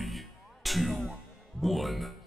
Three, two, one.